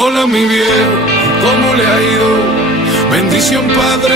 Hola mi viejo, ¿cómo le ha ido? Bendición Padre,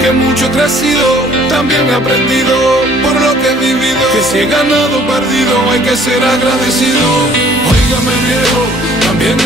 que mucho he crecido, también he aprendido por lo que he vivido. Que si he ganado o perdido hay que ser agradecido. Óigame viejo, también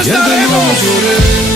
estaremos.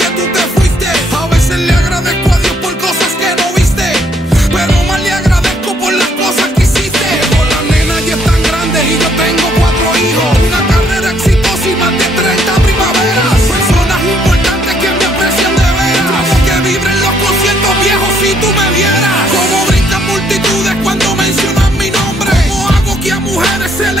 Que a mujeres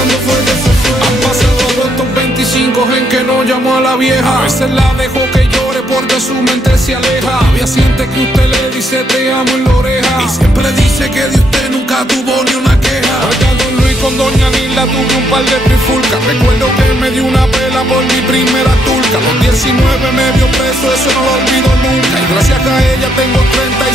Han pasado estos 25 en que no llamo a la vieja. A veces la dejo que llore porque su mente se aleja. Todavía siente que usted le dice te amo en la oreja. Y siempre dice que de usted nunca tuvo ni una queja. Oiga, don Luis con doña Nilda tuve un par de trifulcas. Recuerdo que me dio una pela por mi primera turca. Los 19 me dio preso, eso no lo olvido nunca. Y gracias a ella tengo 30 y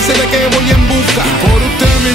sé de qué voy en busca.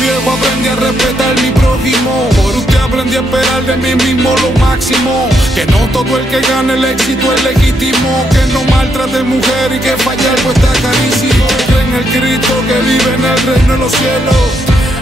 Aprendí a respetar mi prójimo. Por usted aprendí a esperar de mí mismo lo máximo. Que no todo el que gane el éxito es legítimo. Que no maltrate mujer y que fallar cuesta carísimo. Que cree en el Cristo que vive en el reino de los cielos.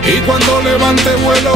Y cuando levante vuelo.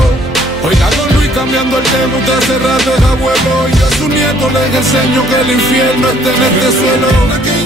Oiga, don Luis, cambiando el tema, usted hace rato es abuelo Y a su nieto le enseño que el infierno está en este suelo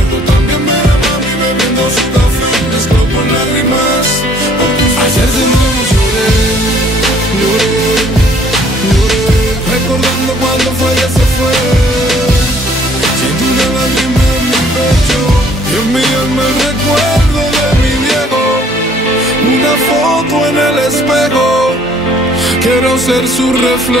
Quiero ser su reflejo.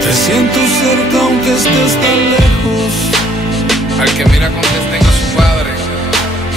Te siento cerca aunque estés tan lejos. Al que mira con desdén a su padre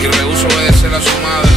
y rehúsa obedecer a su madre.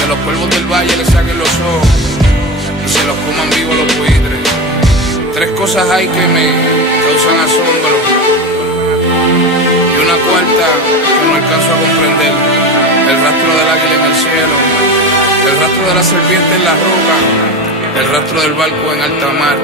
Que los polvos del valle le saquen los ojos y se los coman vivos los buitres. Tres cosas hay que me causan asombro y una cuarta que no alcanzo a comprender. El rastro del águila en el cielo, el rastro de la serpiente en la roca, el rastro del barco en alta mar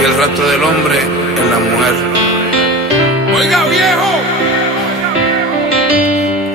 y el rastro del hombre en la mujer. Oiga viejo,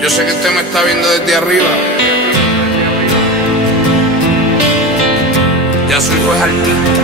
Yo sé que usted me está viendo desde arriba. Ya hijo es artista.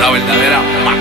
La verdadera máquina.